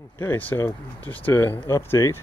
Okay, so just to update,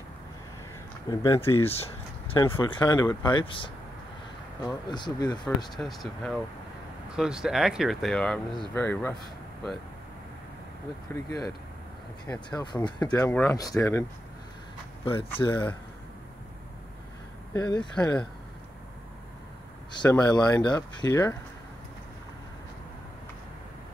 we bent these 10 foot conduit pipes. Well, this will be the first test of how close to accurate they are. I mean, this is very rough, but they look pretty good. I can't tell from down where I'm standing, but uh, yeah, they're kind of semi-lined up here.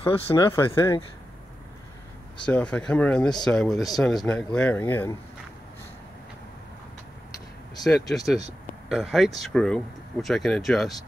Close enough, I think. So if I come around this side where the sun is not glaring in, set just a, a height screw, which I can adjust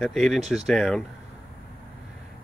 at 8 inches down,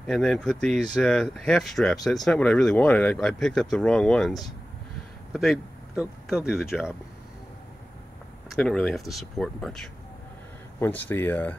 and then put these uh, half straps. That's not what I really wanted. I, I picked up the wrong ones, but they they'll, they'll do the job. They don't really have to support much. Once the uh,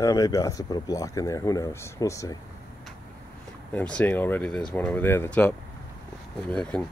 uh, maybe I'll have to put a block in there. Who knows? We'll see. I'm seeing already there's one over there that's up. Maybe I can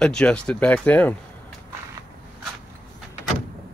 adjust it back down.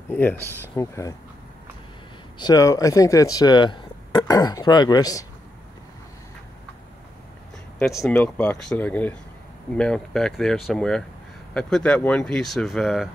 Yes, okay. So I think that's uh, progress. That's the milk box that I'm going to mount back there somewhere. I put that one piece of uh,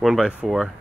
1 by 4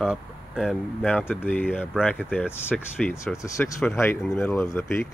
up and mounted the uh, bracket there. It's six feet, so it's a six foot height in the middle of the peak.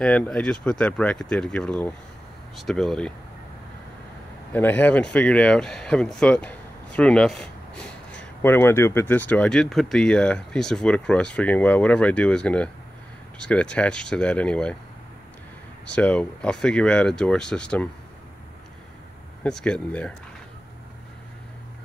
And I just put that bracket there to give it a little stability. And I haven't figured out, haven't thought through enough what I want to do with this door. I did put the uh, piece of wood across, figuring, well, whatever I do is going to just get attached to that anyway. So I'll figure out a door system. It's getting there.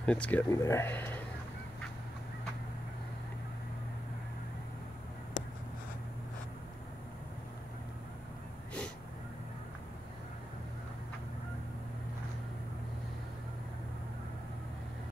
It's getting there.